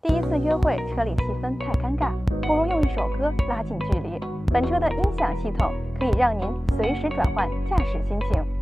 第一次约会，车里气氛太尴尬，不如用一首歌拉近距离。本车的音响系统可以让您随时转换驾驶心情。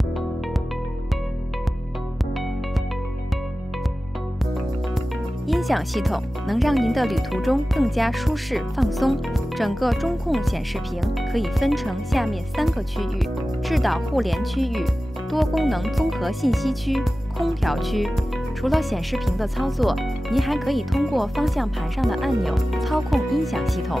音响系统能让您的旅途中更加舒适放松。整个中控显示屏可以分成下面三个区域：智导互联区域、多功能综合信息区、空调区。除了显示屏的操作，您还可以通过方向盘上的按钮操控音响系统，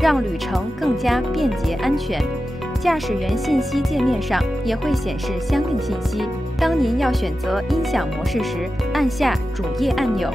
让旅程更加便捷安全。驾驶员信息界面上也会显示相应信息。当您要选择音响模式时，按下主页按钮，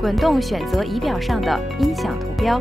滚动选择仪表上的音响图标。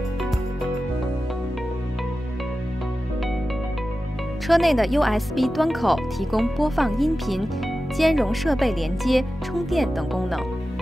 车内的 USB 端口提供播放音频、兼容设备连接、充电等功能。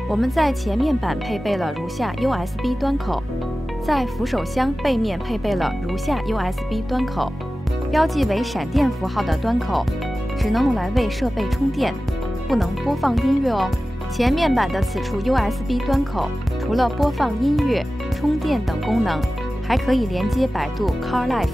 我们在前面板配备了如下 USB 端口，在扶手箱背面配备了如下 USB 端口。标记为闪电符号的端口，只能用来为设备充电，不能播放音乐哦。前面板的此处 USB 端口，除了播放音乐、充电等功能，还可以连接百度 CarLife。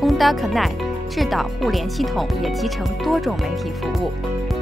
Honda Connect 智导互联系统也集成多种媒体服务。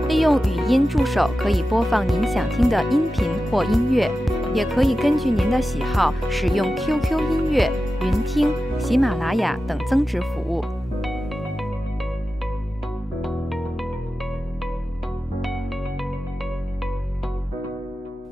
利用语音助手可以播放您想听的音频或音乐，也可以根据您的喜好使用 QQ 音乐、云听、喜马拉雅等增值服务。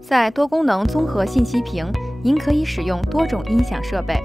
在多功能综合信息屏，您可以使用多种音响设备。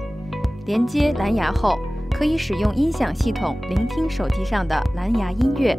连接蓝牙后，可以使用音响系统聆听手机上的蓝牙音乐。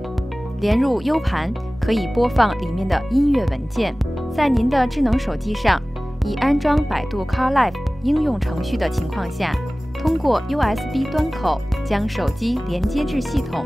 连入 U 盘可以播放里面的音乐文件。在您的智能手机上已安装百度 CarLife 应用程序的情况下，通过 USB 端口将手机连接至系统，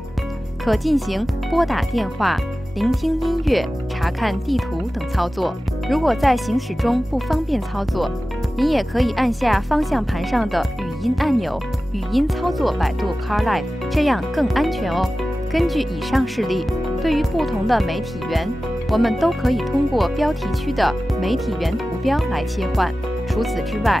可进行拨打电话、聆听音乐、查看地图等操作。如果在行驶中不方便操作，您也可以按下方向盘上的语音按钮，语音操作百度 CarLife，这样更安全哦。根据以上事例，对于不同的媒体源，我们都可以通过标题区的媒体源图标来切换。除此之外，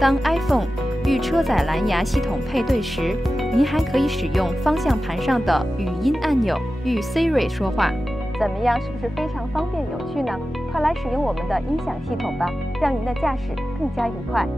当 iPhone 与车载蓝牙系统配对时，您还可以使用方向盘上的语音按钮与 Siri 说话。怎么样，是不是非常方便有趣呢？快来使用我们的音响系统吧，让您的驾驶更加愉快。